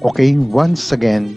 Okay, once again,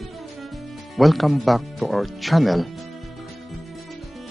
welcome back to our channel.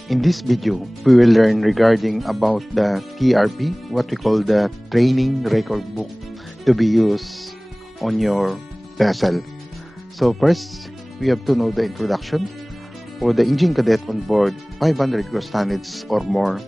In this video, we will learn regarding about the TRB, what we call the training record book to be used on your vessel. So first, we have to know the introduction. For the engine cadet on board 500 gross tonnage or more,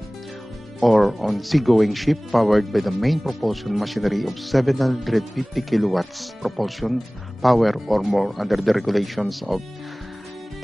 or on seagoing ship powered by the main propulsion machinery of 750 kilowatts propulsion power or more under the regulations of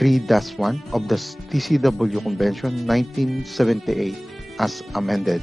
3-1 of the STCW Convention 1978 as amended.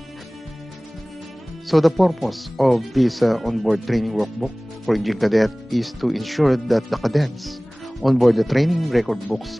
So the purpose of this uh, onboard training workbook for engine cadet is to ensure that the cadets onboard the training record books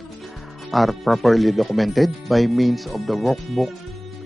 are properly documented by means of the workbook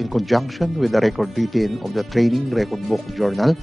in conjunction with the record written of the training record book journal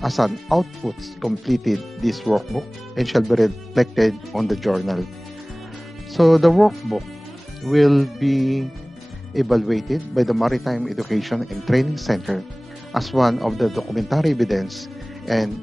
as an output completed this workbook and shall be reflected on the journal. So the workbook will be evaluated by the Maritime Education and Training Center as one of the documentary evidence and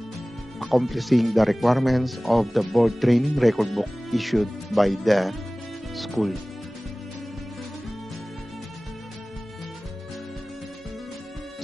accomplishing the requirements of the board training record book issued by the school.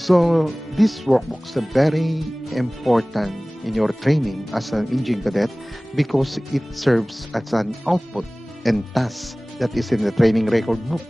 So this workbook is very important in your training as an engine cadet because it serves as an output and task that is in the training record book.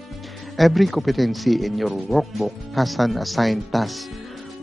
Every competency in your workbook has an assigned task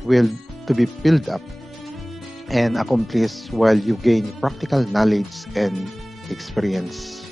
will to be filled up and accomplished while you gain practical knowledge and experience.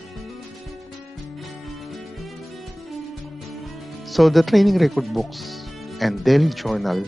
So the training record books and daily journal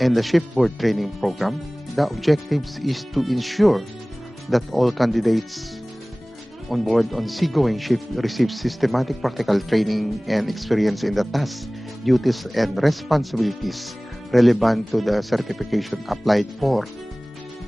and the shipboard training program, the objectives is to ensure that all candidates on board on seagoing ship receive systematic practical training and experience in the tasks, duties, and responsibilities relevant to the certification applied for.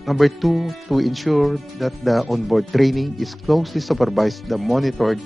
Number two, to ensure that the onboard training is closely supervised and monitored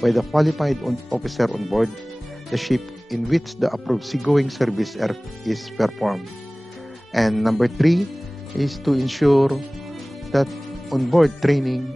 by the qualified officer on board the ship in which the approved seagoing service is performed. And number three is to ensure that onboard training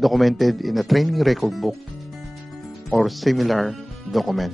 documented in a training record book or similar document.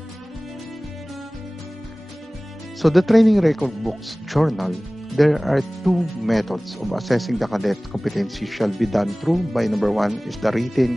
So the training record books journal, there are two methods of assessing the cadet's competency shall be done through by number one is the written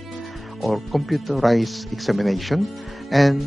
or computerized examination and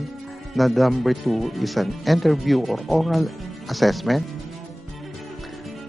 na number two is an interview or oral assessment.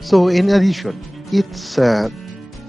So in addition, its uh,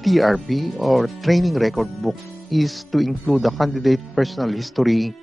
TRB or training record book is to include the candidate personal history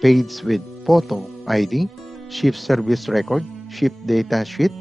page with photo ID, ship service record, ship data sheet,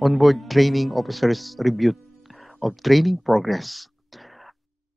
onboard training officers review of training progress,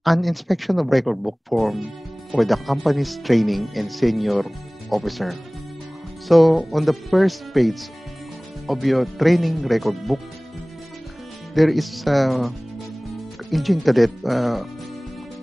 an inspection of record book form for the company's training and senior officer. So on the first page of your training record book, there is uh, engine cadet uh,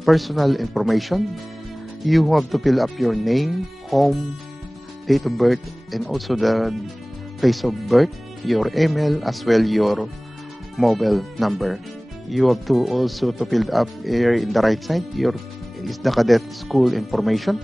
personal information. You have to fill up your name, home, date of birth, and also the place of birth, your email, as well your mobile number. You have to also to fill up here in the right side your is the cadet school information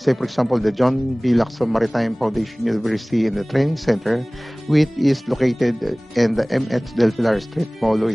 say for example the John B. Lacson Maritime Foundation University in the Training Center, which is located in the MH Del Pilar Street, Molo,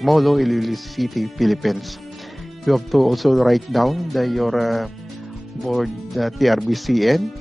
Molo, Iloilo City, Philippines. You have to also write down the, your uh, board the TRBCN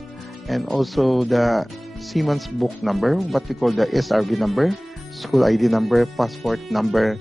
and also the seaman's book number, what we call the SRB number, school ID number, passport number,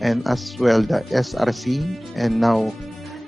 and as well the SRC and now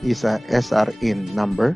is a SRN number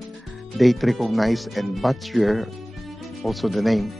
date recognized and batch year, also the name.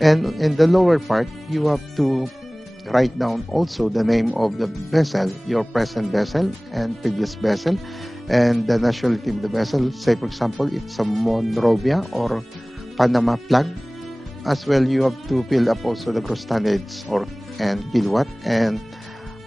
And in the lower part, you have to write down also the name of the vessel, your present vessel and previous vessel, and the nationality of the vessel. Say, for example, it's a Monrovia or Panama flag. As well, you have to fill up also the gross tonnage or and kilowatt and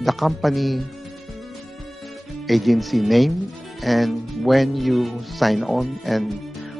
the company agency name and when you sign on and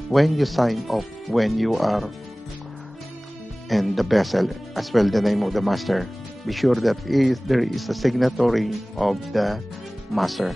when you sign off when you are and the vessel as well the name of the master be sure that is, there is a signatory of the master.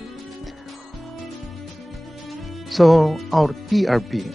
So our TRB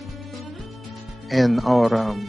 and our um,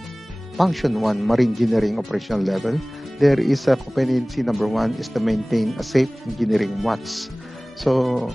function one marine engineering operational level, there is a competency number one is to maintain a safe engineering watch. So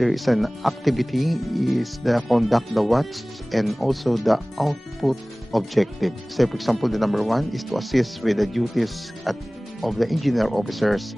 there is an activity is the conduct the watch and also the output objective. Say for example, the number one is to assist with the duties at, of the engineer officers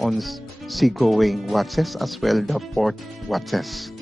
on seagoing watches as well the port watches.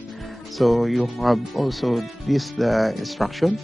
So you have also this the instruction.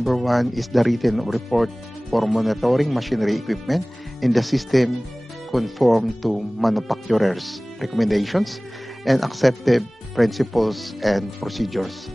Number one is the written report for monitoring machinery equipment in the system conform to manufacturers' recommendations and accepted principles and procedures.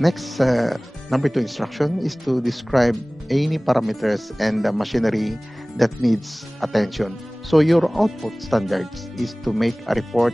Next, uh, number two instruction is to describe any parameters and the machinery that needs attention. So your output standards is to make a report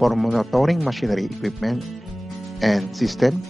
for monitoring machinery equipment and system.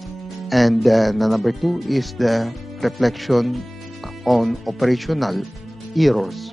And uh, number two is the reflection on operational errors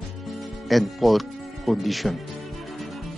and fault condition.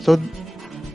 So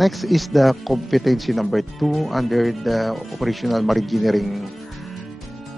next is the competency number two under the operational engineering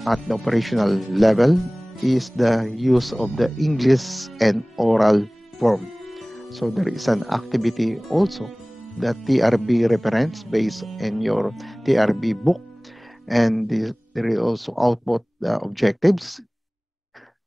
at the operational level is the use of the English and oral form. So there is an activity also the TRB reference based in your TRB book and there is also output the objectives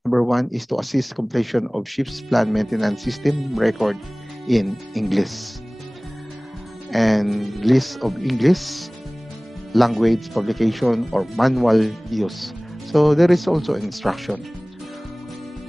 Number one is to assist completion of ship's plan maintenance system record in English. And list of English language publication or manual use. So there is also instruction.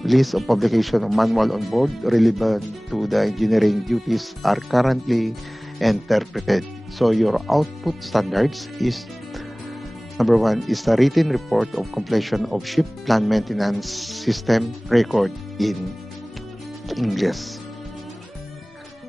List of publication of manual on board relevant to the engineering duties are currently interpreted. So your output standards is Number one is the written report of completion of ship plan maintenance system record in English.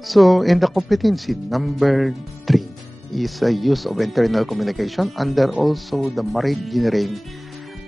So in the competency number three is a use of internal communication under also the marine engineering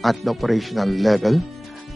at the operational level.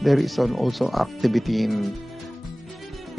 There is an also activity in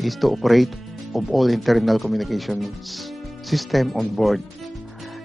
is to operate of all internal communications system on board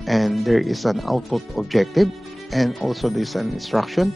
and there is an output objective and also there's an instruction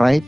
write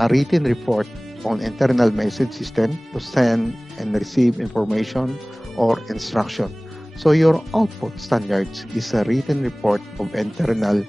a written report on internal message system to send and receive information or instruction. So your output standards is a written report of internal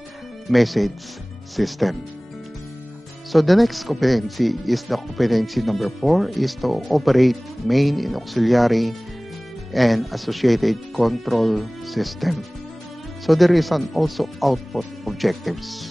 message system. So the next competency is the competency number four is to operate main and auxiliary and associated control system. So there is an also output objectives.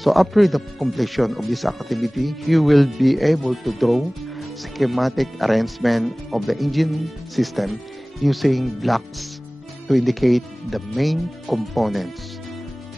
So after the completion of this activity, you will be able to draw schematic arrangement of the engine system using blocks to indicate the main components.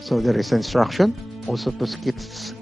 So there is instruction also to sketch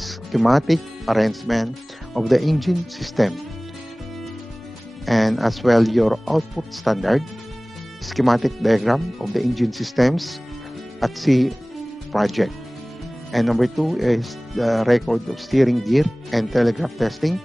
schematic arrangement of the engine system and as well your output standard schematic diagram of the engine systems at sea project. And number two is the record of steering gear and telegraph testing.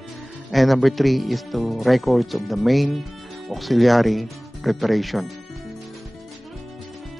And number three is the records of the main auxiliary preparation.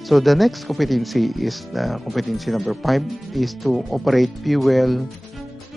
So the next competency is the competency number five is to operate fuel,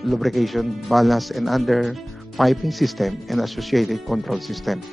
lubrication, ballast, and under piping system and associated control system.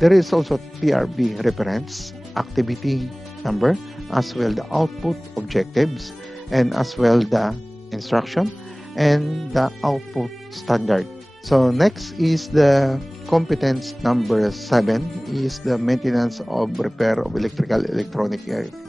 There is also TRB reference, activity number, as well the output objectives, and as well the instruction and the output standard. So next is the competence number seven is the maintenance of repair of electrical electronic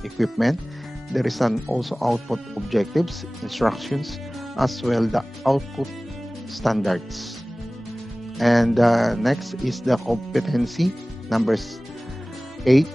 equipment. There is an also output objectives, instructions, as well the output standards. And uh, next is the competency. Numbers eight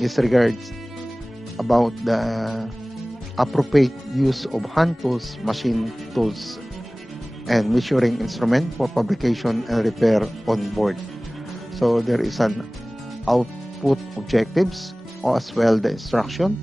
is regards about the appropriate use of hand tools, machine tools, and measuring instrument for fabrication and repair on board. So there is an output objectives as well the instruction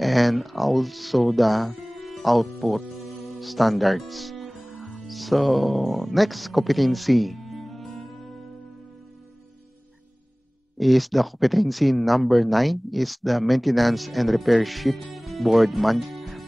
and also the output standards. So next competency is the competency number nine is the maintenance and repair ship shipboard man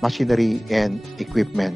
machinery and equipment.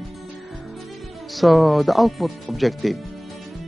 So the output objective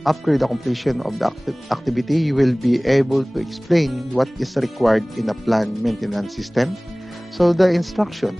after the completion of the acti activity, you will be able to explain what is required in a plant maintenance system. So the instruction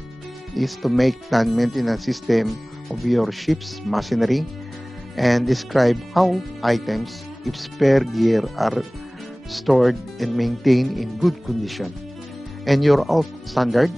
is to make plant maintenance system of your ship's machinery and describe how items, if spare gear are stored and maintained in good condition. And your out standard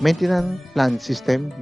maintenance plan system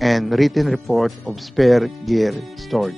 and written report of spare gear stored.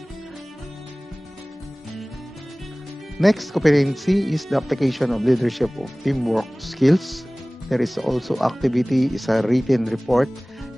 Next competency is the application of leadership of teamwork skills. There is also activity is a written report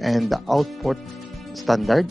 and the output standard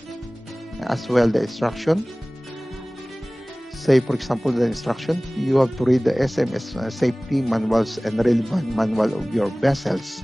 as well the instruction. Say for example the instruction, you have to read the SMS uh, safety manuals and relevant manual of your vessels.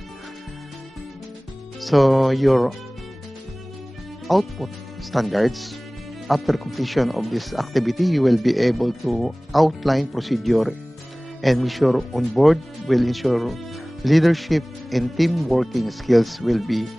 So your output standards after completion of this activity, you will be able to outline procedure and ensure on board will ensure leadership and team working skills will be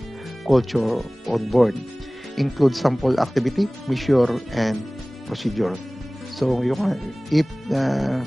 culture on board. Include sample activity, measure, and procedure. So you can, if uh,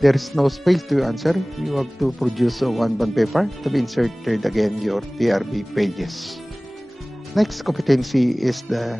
there is no space to answer, you have to produce a one bond paper to be inserted again your TRB pages. Next competency is the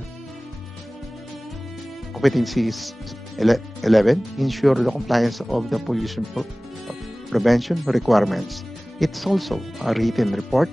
competencies 11 ensure the compliance of the pollution prevention requirements. It's also a written report.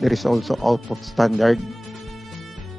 There is also output standard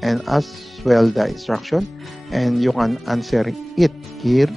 and as well the instruction and you can answer it here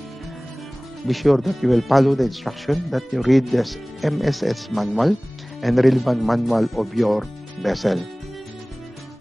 be sure that you will follow the instruction that you read this SMS manual and relevant manual of your vessel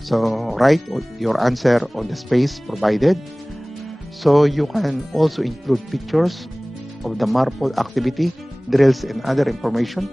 so write your answer on the space provided so you can also include pictures of the MARPOL activity, drills, and other information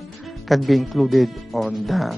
can be included on the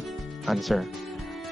answer.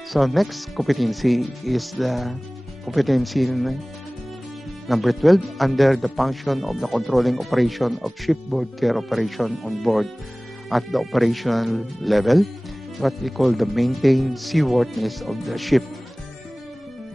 So next competency is the competency number 12 under the function of the controlling operation of shipboard care operation on board at the operational level, what we call the maintain seaworthiness of the ship.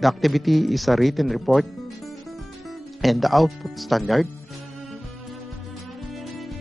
The activity is a written report and the output standard.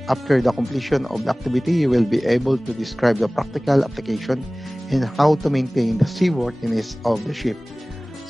After the completion of the activity, you will be able to describe the practical application and how to maintain the seaworthiness of the ship.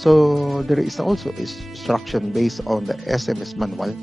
So there is also instruction based on the SMS manual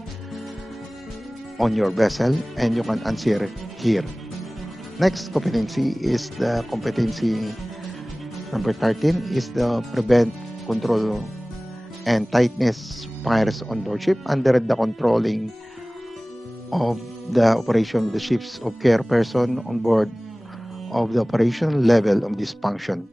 on your vessel and you can answer here. Next competency is the competency number 13 is the prevent, control, and tightness fires on board ship under the controlling of the operation of the ships of care person on board of the operation level of this function.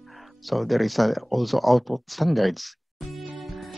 So there is a, also output standards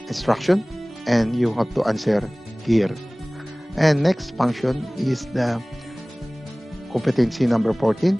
instruction and you have to answer here. And next function is the competency number 14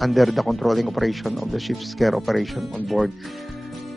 under the controlling operation of the ship's care operation on board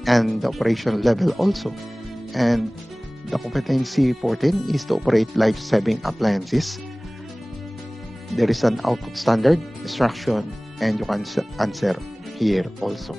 and the operation level also. And the competency 14 is to operate life-saving appliances. There is an output standard, instruction, and you can answer here also.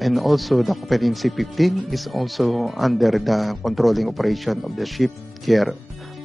And also the competency 15 is also under the controlling operation of the ship care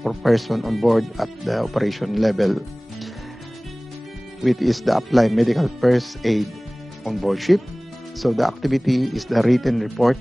for person on board at the operation level, which is the apply medical first aid on board ship. So the activity is the written report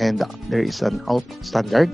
and there is an out standard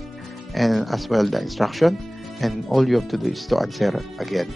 and as well the instruction and all you have to do is to answer again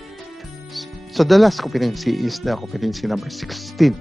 so the last competency is the competency number 16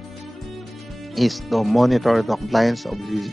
is to monitor the compliance of the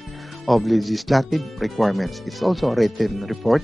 of legislative requirements. It's also a written report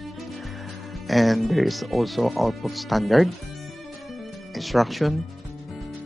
and there is also output standard instruction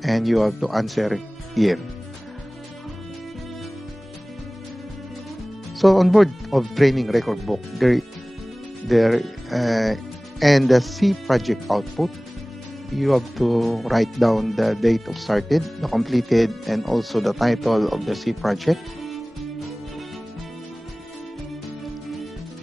and you have to answer here. So on board of training record book, there, there, uh, and the sea project output, you have to write down the date of started, the completed, and also the title of the sea project.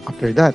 After that,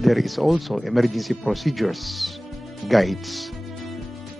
there is also emergency procedures guides.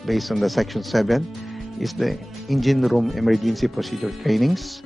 Based on the section 7 is the engine room emergency procedure trainings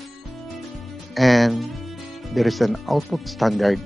and there is an output standard.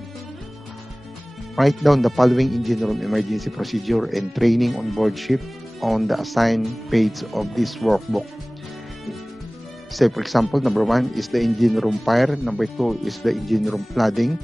Write down the following engine room emergency procedure and training on board ship on the assigned page of this workbook. Say, for example, number one is the engine room fire, number two is the engine room flooding,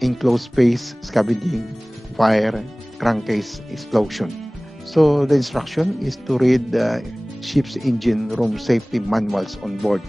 enclosed space, scavenging, fire, crankcase explosion. So the instruction is to read the ship's engine room safety manuals on board.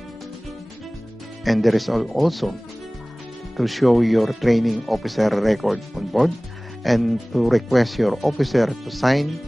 And there is also to show your training officer record on board and to request your officer to sign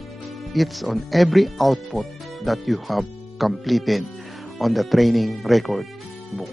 it's on every output that you have completed on the training record book.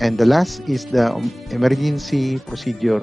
And the last is the emergency procedure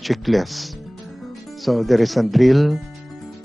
checklist. So there is a drill,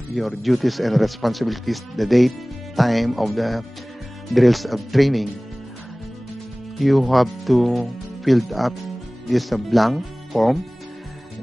your duties and responsibilities, the date, time of the drills of training. You have to fill up this blank form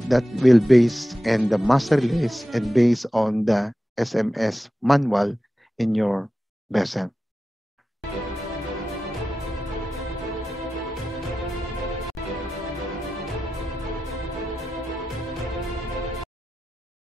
that will base and the master list and based on the SMS manual in your vessel.